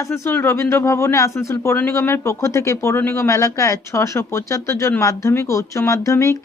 আসানসোল রবীন্দ্র ভবনে আসানসোল পৌর নিগমের পক্ষ থেকে পৌর নিগম এলাকায় ছশো পঁচাত্তর জন মাধ্যমিক ও উচ্চ মাধ্যমিক,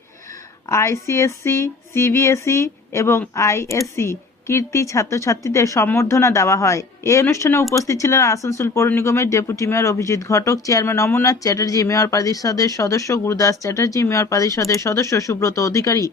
আইসিএসসি, সিবিএসই এবং আইএসসি কীর্তি ছাত্রছাত্রীদের সম্বর্ধনা দেওয়া হয়। এই অনুষ্ঠানে উপস্থিত ছিলেন আসানসোল পৌর নিগমের deputy mayor Abhijit Ghatak, chairman Amarnath Chatterjee, mayor পরিষদের সদস্য গুরুদাস চ্যাটার্জি, মেয়র পরিষদের সদস্য সুব্রত অধিকারী,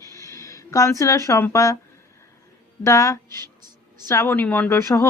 কাউন্সিলর শম্পা দা শ্রাবণী মণ্ডল সহ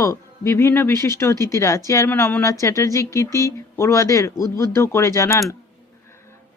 বিভিন্ন বিশিষ্ট অতিথিরা চেয়ারম্যান অমরনাথ চ্যাটার্জি কীর্তি পড়ুয়াদের উদ্বুদ্ধ করে জানান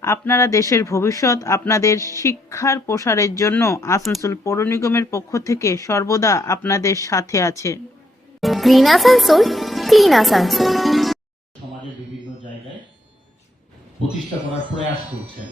আপনারা দেশের ভবিষ্যৎ আপনাদের শিক্ষার প্রসারের জন্য আসানসোল পৌর নিগমের পক্ষ থেকে সর্বদা আপনাদের সাথে আছে। Green Asansol clean Asansol. সমাজের বিভিন্ন জায়গায় প্রতিষ্ঠা করার প্রয়াস করছেন।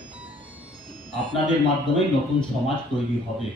আপনাদের মাধ্যমেই নতুন সমাজ তৈরি হবে।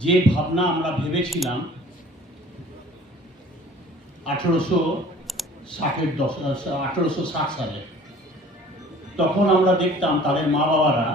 যে ভাবনা আমরা ভেবেছিলাম আঠেরোশো ষাটের দশ ষাট সালে, তখন আমরা দেখতাম তাদের মা বাবারা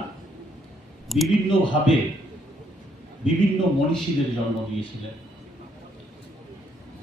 বিভিন্নভাবে বিভিন্ন মনীষীদের জন্ম দিয়েছিলেন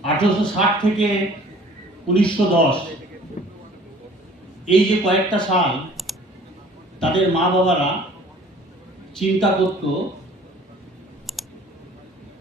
আঠেরোশো ষাট থেকে উনিশশো দশ, এই যে কয়েকটা সাল তাদের মা বাবারা চিন্তা করত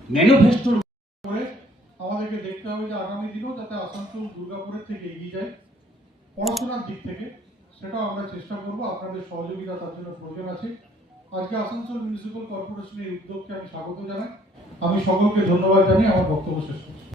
ম্যানিফেস্টোর করে আমাদেরকে দেখতে হবে যে আগামী দিনেও যাতে আসানসোল দুর্গাপুরের থেকে এগিয়ে যায়। পড়াশোনার দিক থেকে সেটাও আমরা চেষ্টা করব আপনাদের সহযোগিতা তার জন্য প্রয়োজন আছে। আজকে আসানসোল মিউনিসিপ্যাল কর্পোরেশনের এই উদ্যোগকে আমি স্বাগত জানাই। আমি সকলকে ধন্যবাদ জানিয়ে আমার বক্তব্য শেষ করছি।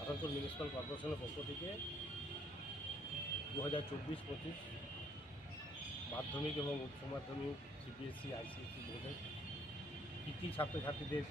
আসানসোল মিউনিসিপ্যাল কর্পোরেশনের পক্ষ থেকে দু হাজার চব্বিশ পঁচিশ মাধ্যমিক এবং উচ্চ মাধ্যমিক সিবিএসসি আইসিএসসি বোর্ডের কৃতি ছাত্রছাত্রীদের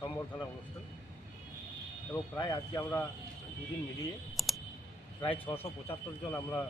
সম্বর্ধনা অনুষ্ঠান। এবং প্রায় আজকে আমরা দুদিন মিলিয়ে প্রায় ছশো পঁচাত্তর জন আমরা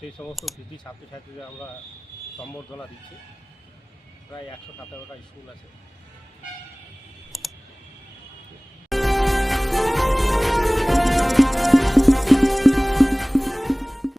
সেই সমস্ত কৃতি ছাত্রছাত্রীদের আমরা সম্বর্ধনা দিচ্ছি। প্রায় একশো সাতেরোটা স্কুল আছে।